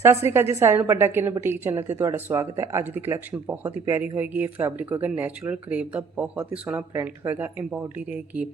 ਸਤਿ ਸ੍ਰੀ ਅਕਾਲ ਜੀ ਸਾਰਿਆਂ ਨੂੰ, ਵੱਡਾ ਕਿਨ ਬੁਟੀਕ ਚੈਨਲ ਤੇ ਤੁਹਾਡਾ ਸਵਾਗਤ ਹੈ। ਅੱਜ ਦੀ ਕਲੈਕਸ਼ਨ ਬਹੁਤ ਹੀ ਪਿਆਰੀ ਹੋਏਗੀ। ਇਹ ਫੈਬਰਿਕ ਹੋਏਗਾ ਨੈਚੁਰਲ ਕਰੇਪ ਦਾ ਬਹੁਤ ਹੀ ਸੋਹਣਾ ਪ੍ਰਿੰਟ ਹੋਏਗਾ ਐਮਬੋਡੀ ਰਹੇਗੀ।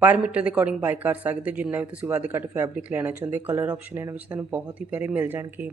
ਪਰ ਮੀਟਰ ਦੇ ਅਕੋਰਡਿੰਗ ਬਾਈ ਕਰ ਸਕਦੇ ਹੋ। ਜਿੰਨਾ ਵੀ ਤੁਸੀਂ ਵੱਧ ਘੱਟ ਫੈਬਰਿਕ ਲੈਣਾ ਚਾਹੁੰਦੇ ਕਲਰ ਆਪਸ਼ਨ ਇਹਨਾਂ ਵਿੱਚ ਤੁਹਾਨੂੰ ਬਹੁਤ ਹੀ ਪਿਆਰੇ ਮਿਲ ਜਾਣਗੇ।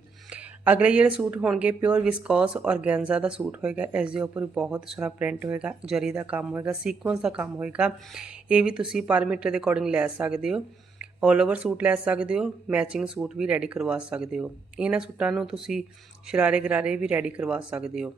ਅਗਲੇ ਜਿਹੜੇ ਸੂਟ ਹੋਣਗੇ ਪਿਓਰ ਵਿਸਕੋਸ ਔਰਗੈਂਜ਼ਾ ਦਾ ਸੂਟ ਹੋਏਗਾ। ਇਸ ਦੇ ਉੱਪਰ ਬਹੁਤ ਸੋਹਣਾ ਪ੍ਰਿੰਟ ਹੋਏਗਾ, ਜਰੀ ਦਾ ਕੰਮ ਹੋਏਗਾ ਸੀਕੁਐਂਸ ਦਾ ਕੰਮ ਹੋਏਗਾ। ਇਹ ਵੀ ਤੁਸੀਂ ਪਰ ਮੀਟਰ ਦੇ ਅਕੋਰਡਿੰਗ ਲੈ ਸਕਦੇ ਹੋ। ਆਲ ਓਵਰ ਸੂਟ ਲੈ ਸਕਦੇ ਹੋ ਮੈਚਿੰਗ ਸੂਟ ਵੀ ਰੈਡੀ ਕਰਵਾ ਸਕਦੇ ਹੋ। ਇਹਨਾਂ ਸੂਟਾਂ ਨੂੰ ਤੁਸੀਂ ਸ਼ਰਾਰੇ ਗਰਾਰੇ ਵੀ ਰੈਡੀ ਕਰਵਾ ਸਕਦੇ ਹੋ।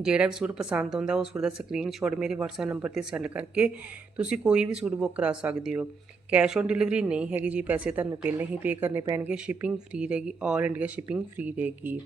ਜਿਹੜਾ ਵੀ ਸੂਟ ਪਸੰਦ ਆਉਂਦਾ, ਉਹ ਸੂਟ ਦਾ ਸਕਰੀਨਸ਼ਾਟ ਮੇਰੇ WhatsApp ਨੰਬਰ ਤੇ ਸੈਂਡ ਕਰਕੇ ਤੁਸੀਂ ਕੋਈ ਵੀ ਸੂਟ ਬੁੱਕ ਕਰਾ ਸਕਦੇ ਹੋ। ਕੈਸ਼ ਔਨ ਡਿਲੀਵਰੀ ਨਹੀਂ ਹੈਗੀ ਜੀ, ਪੈਸੇ ਤੁਹਾਨੂੰ ਪਹਿਲਾਂ ਹੀ ਪੇ ਕਰਨੇ ਪੈਣਗੇ ਸ਼ਿਪਿੰਗ ਫ੍ਰੀ ਰਹੇਗੀ 올 ਇੰਡੀਆ ਸ਼ਿਪਿੰਗ ਫ੍ਰੀ ਰਹੇਗੀ।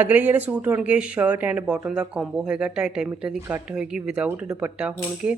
ਅਗਲੇ ਜਿਹੜੇ ਸੂਟ ਹੋਣਗੇ ਸ਼ਰਟ ਐਂਡ ਬਾਟਮ ਦਾ ਕੰਬੋ ਹੋਏਗਾ। 2.5 ਮੀਟਰ ਦੀ ਕੱਟ ਹੋਏਗੀ ਵਿਦਆਊਟ ਦੁਪੱਟਾ ਹੋਣਗੇ।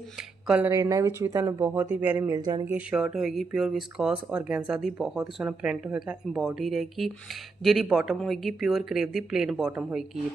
ਕਲਰ ਇਹਨਾਂ ਵਿੱਚ ਵੀ ਤੁਹਾਨੂੰ ਬਹੁਤ ਹੀ ਪਿਆਰੇ ਮਿਲ ਜਾਣਗੇ। ਸ਼ਰਟ ਹੋਏਗੀ ਪਿਓਰ ਵਿਸਕੋਸ ਔਰਗੈਂਜ਼ਾ ਦੀ ਬਹੁਤ ਹੀ ਸੋਹਣਾ ਪ੍ਰਿੰਟ ਹੋਏਗਾ ਐਮਬੋਡੀ ਰਹੇਗੀ। ਜਿਹੜੀ ਬਾਟਮ ਹੋਏਗੀ ਪਿਓਰ ਕਰੇਪ ਦੀ ਪਲੇਨ ਬਾਟਮ ਹੋਏਗੀ।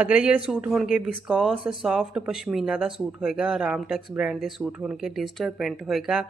ਅਗਲੇ ਜਿਹੜੇ ਸੂਟ ਹੋਣਗੇ ਵਿਸਕੋਸ ਸੌਫਟ ਪਸ਼ਮੀਨਾ ਦਾ ਸੂਟ ਹੋਏਗਾ। ਆਰਾਮ ਟੈਕਸ ਬ੍ਰਾਂਡ ਦੇ ਸੂਟ ਹੋਣਗੇ ਡਿਜੀਟਲ ਪ੍ਰਿੰਟ ਹੋਏਗਾ।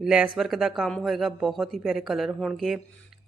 ਲੈਸ ਵਰਕ ਦਾ ਕੰਮ ਹੋਏਗਾ, ਬਹੁਤ ਹੀ ਪਿਆਰੇ ਕਲਰ ਹੋਣਗੇ।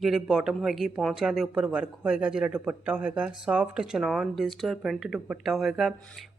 ਜਿਹੜੇ ਬਾਟਮ ਹੋਏਗੀ, ਪੌਂਚਿਆਂ ਦੇ ਉੱਪਰ ਵਰਕ ਹੋਏਗਾ, ਜਿਹੜਾ ਦੁਪੱਟਾ ਹੋਏਗਾ ਸੌਫਟ ਚਨੌਨ ਡਿਜੀਟਲ ਪ੍ਰਿੰਟ ਦੁਪੱਟਾ ਹੋਏਗਾ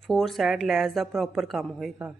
ਫੋਰ ਸਾਈਡ ਲੈਸ ਦਾ ਪ੍ਰੋਪਰ ਕੰਮ ਹੋਏਗਾ।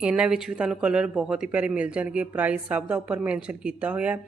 ਇਹਨਾਂ ਵਿੱਚ ਵੀ ਤੁਹਾਨੂੰ ਕਲਰ ਬਹੁਤ ਹੀ ਪਿਆਰੇ ਮਿਲ ਜਾਣਗੇ ਪ੍ਰਾਈਸ ਸਭ ਦਾ ਉੱਪਰ ਮੈਂਸ਼ਨ ਕੀਤਾ ਹੋਇਆ।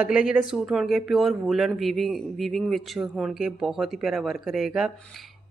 ਅਗਲੇ ਜਿਹੜੇ ਸੂਟ ਹੋਣਗੇ ਪਿਓਰ ਵੂਲਨ ਵੀਵਿੰਗ ਵੀਵਿੰਗ ਵਿੱਚ ਹੋਣਗੇ, ਬਹੁਤ ਹੀ ਪਿਆਰਾ ਵਰਕ ਰਹੇਗਾ।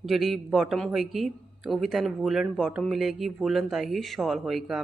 ਜਿਹੜੀ ਬਾਟਮ ਹੋਏਗੀ ਉਹ ਵੀ ਤੁਹਾਨੂੰ ਵੂਲਨ ਬਾਟਮ ਮਿਲੇਗੀ, ਵੂਲਨ ਦਾ ਹੀ ਸ਼ਾਲ ਹੋਏਗਾ।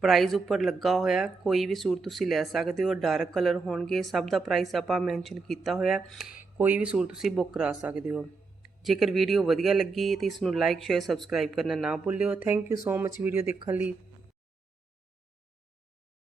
ਪ੍ਰਾਈਸ ਉੱਪਰ ਲੱਗਾ ਹੋਇਆ, ਕੋਈ ਵੀ ਸੂਟ ਤੁਸੀਂ ਲੈ ਸਕਦੇ ਹੋ ਡਾਰਕ ਕਲਰ ਹੋਣਗੇ, ਸਭ ਦਾ ਪ੍ਰਾਈਸ ਆਪਾਂ ਮੈਂਸ਼ਨ ਕੀਤਾ ਹੋਇਆ, ਕੋਈ ਵੀ ਸੂਟ ਤੁਸੀਂ ਬੁੱਕ ਕਰਾ ਸਕਦੇ ਹੋ। ਜੇਕਰ ਵੀਡੀਓ ਵਧੀਆ ਲੱਗੀ ਤਾਂ ਇਸ ਨੂੰ ਲਾਈਕ ਸ਼ੇਅਰ ਸਬਸਕ੍ਰਾਈਬ ਕਰਨਾ ਨਾ ਭੁੱਲਿਓ। Thank you so much video ਦੇਖਣ ਲਈ।